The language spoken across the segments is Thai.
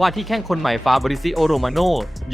ว่าที่แข้งคนใหม่ฟาบริซิโอโรมาโน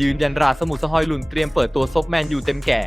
ยืนยันราสมุทรสหอยลุนเตรียมเปิดตัวซบแมนยูเต็มแก่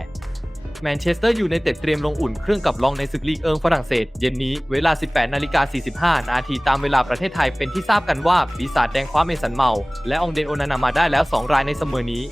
แมนเชสเตอร์ยูไนเต็ดเตรียมลงอุ่นเครื่องกับลองในศึกลีกเอิงฝรั่งเศส เย็นนี้เวลา 18 นาฬิกา 45 นาทีตามเวลาประเทศไทยเป็นที่ทราบกันว่าปีศาจแดงคว้าเมสันเมา และองเดนโอนานามาได้แล้ว 2 รายในเสมอนี้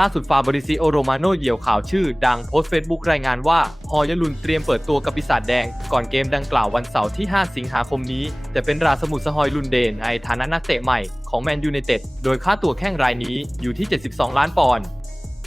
ล่าสุดฟาบริซิโอโรมาโนเหยี่ยวข่าวชื่อ ดังโพสต์เฟซบุ๊กรายงานว่าฮอยลุนเตรียมเปิดตัวกับปีศาจแดง ก่อนเกมดังกล่าววันเสาร์ที่ 5 สิงหาคมนี้ แต่เป็นราสมุทรสหอยลุนเดนในฐานะนักเตะใหม่ของแมนยูไนเต็ดโดยค่าตัวแข้งรายนี้อยู่ที่ 72 ล้านปอนด์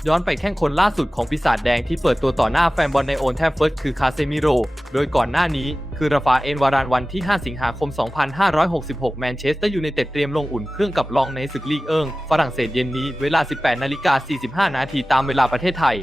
ย้อนไปแข้งคนล่าสุดของปีศาจแดงที่เปิดตัวต่อหน้าแฟนบอลในโอนแทฟเฟิร์สคือคาเซมิโร โดยก่อนหน้านี้ คือราฟาเอลวารานวันที่ 5 สิงหาคม 2566 แมนเชสเตอร์ยูไนเต็ดเตรียมลงอุ่นเครื่องกับลองในศึกลีกเอิงฝรั่งเศสเย็นนี้เวลา 18 นาฬิกา 45 นาทีตามเวลาประเทศไทย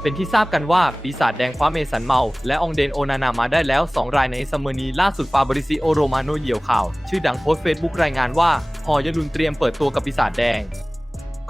เป็นที่ทราบกันว่า ปีศาจแดงคว้าเมสันเมา และองเดนโอนานามาได้แล้ว 2 รายในเสมอนี้ล่าสุดฟาบริซิโอโรมาโนเหยี่ยวข่าว ชื่อดังโพสต์เฟซบุ๊กรายงานว่า ฮอยลุนเตรียมเปิดตัวกับปีศาจแดง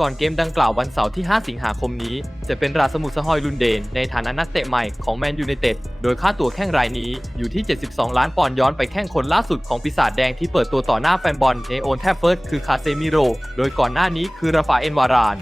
ก่อนเกมดังกล่าววันเสาร์ที่ 5 สิงหาคมนี้ จะเป็นราสมุทรสหอยลุนเดน ในฐานะนักเตะใหม่ของแมนยูไนเต็ด โดยค่าตั๋วแข้งรายนี้อยู่ที่ 72 ล้านปอนด์ย้อนไปแข้งคนล่าสุดของปีศาจแดงที่เปิดตัวต่อหน้าแฟนบอลในโอนแทฟเฟิร์ดคือคาเซมิโร โดยก่อนหน้านี้คือราฟาเอนวาราน